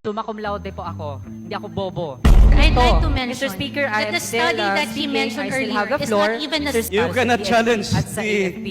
Summa cum laude po ako. Hindi ako bobo. I'd Ito, like to mention Mr. Speaker, I that am the still study uh, that he speaking. mentioned I still earlier have the is floor. not even a- Mr. You cannot sa challenge at sa the AFP.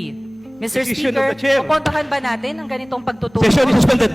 Mr. decision Speaker, of the chair. pupuntahan ba natin ang ganitong pagtuturo? Session is suspended.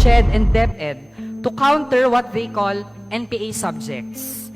SHED and DepEd to counter what they call NPA subjects.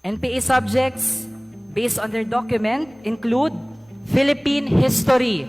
NPA subjects, based on their document, include Philippine history,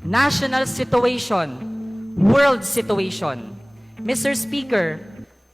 national situation, world situation. Mr. Speaker,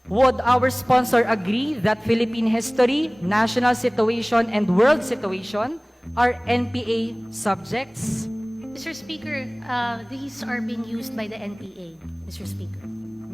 would our sponsor agree that Philippine history, national situation, and world situation are NPA subjects? Mr. Speaker, uh, these are being used by the NPA, Mr. Speaker.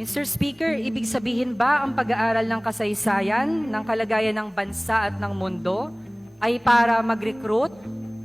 Mr. Speaker, ibig sabihin ba ang pag-aaral ng kasaysayan, ng kalagayan ng bansa at ng mundo ay para mag-recruit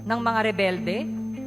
ng mga rebelde?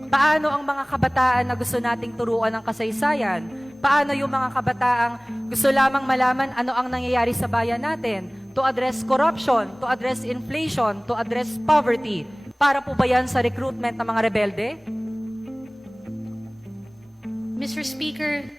Paano ang mga kabataan na gusto nating turuan ng kasaysayan? Paano yung mga kabataang gusto lamang malaman ano ang nangyayari sa bayan natin? To address corruption, to address inflation, to address poverty. Para po ba yan sa recruitment ng mga rebelde? Mr. Speaker,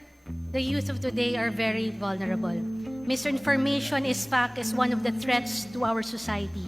the youth of today are very vulnerable. Misinformation is fact is one of the threats to our society.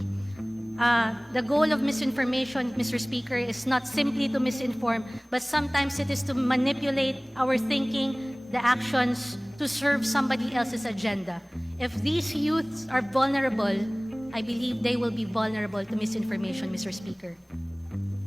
Uh, the goal of misinformation, Mr. Speaker, is not simply to misinform, but sometimes it is to manipulate our thinking, the actions, to serve somebody else's agenda. If these youths are vulnerable, I believe they will be vulnerable to misinformation, Mr. Speaker.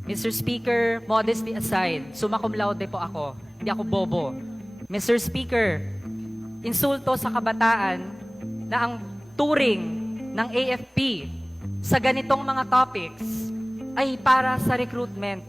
Mr. Speaker, modesty aside, summa cum laude po ako. Hindi ako bobo. Mr. Speaker, insulto sa kabataan na ang turing ng AFP sa ganitong mga topics ay para sa recruitment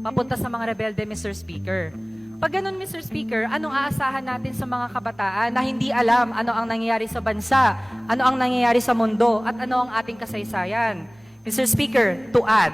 papunta sa mga rebelde, Mr. Speaker. Pag ganun, Mr. Speaker, anong aasahan natin sa mga kabataan na hindi alam ano ang nangyayari sa bansa, ano ang nangyayari sa mundo, at ano ang ating kasaysayan? Mr. Speaker, to add,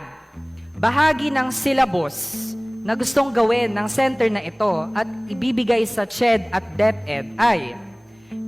bahagi ng syllabus na gustong gawin ng center na ito at ibibigay sa CHED at DepEd ay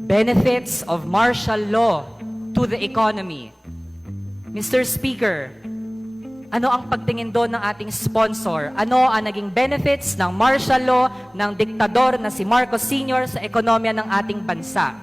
Benefits of Martial Law to the Economy. Mr. Speaker, ano ang pagtingin doon ng ating sponsor? Ano ang naging benefits ng martial law ng diktador na si Marcos Sr. sa ekonomiya ng ating bansa?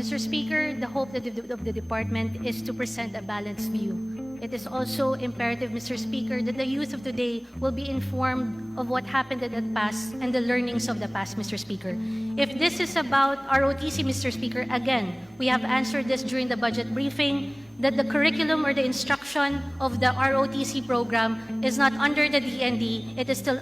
Mr. Speaker, the hope that the- of the department is to present a balanced view. It is also imperative, Mr. Speaker, that the youth of today will be informed of what happened in the past and the learnings of the past, Mr. Speaker. If this is about ROTC, Mr. Speaker, again, we have answered this during the budget briefing, that the curriculum or the instruction of the ROTC program is not under the DND, it is still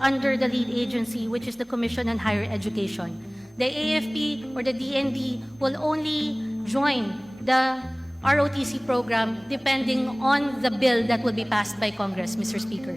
under the lead agency, which is the Commission on Higher Education. The AFP or the DND will only join the ROTC program depending on the bill that will be passed by Congress, Mr. Speaker.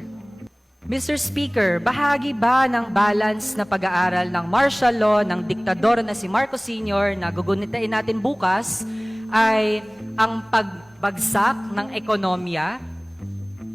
Mr. Speaker, bahagi ba ng balance na pag-aaral ng martial law ng diktador na si Marcos Sr. na gugunitain natin bukas ay ang pagbagsak ng ekonomiya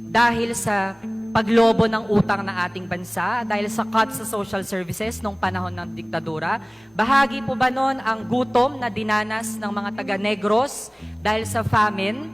dahil sa paglobo ng utang ng ating bansa, dahil sa cuts sa social services nung panahon ng diktadura. Bahagi po ba nun ang gutom na dinanas ng mga taga-negros dahil sa famine?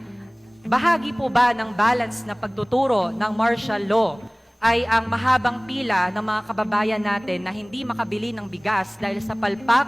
Bahagi po ba ng balance na pagtuturo ng martial law ay ang mahabang pila ng mga kababayan natin na hindi makabili ng bigas dahil sa palpak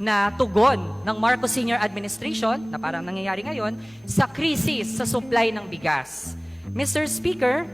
na tugon ng Marcos Senior Administration, na parang nangyayari ngayon, sa krisis sa supply ng bigas. Mr. Speaker,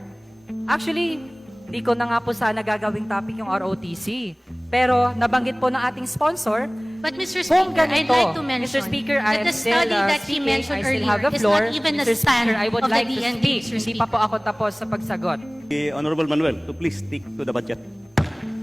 actually, di ko na nga po sana gagawing topic yung ROTC. Pero nabanggit po ng ating sponsor, But Mr. kung Speaker, I'd ganito, like to mention Mr. Speaker, I that am the still study uh, that he speaking. mentioned I still earlier the is floor. not even a Mr. stand Speaker, I would of like the to DND, speak. Mr. Hindi Speaker. pa po ako tapos sa pagsagot. The Honorable Manuel to please stick to the budget.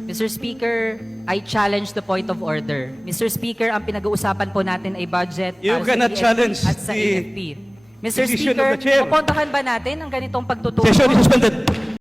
Mr. Speaker, I challenge the point of order. Mr. Speaker, ang pinag-uusapan po natin ay budget You para cannot sa challenge at sa the AFP. Mr. decision Speaker, the chair. ba natin ang ganitong pagtuturo? Session is suspended.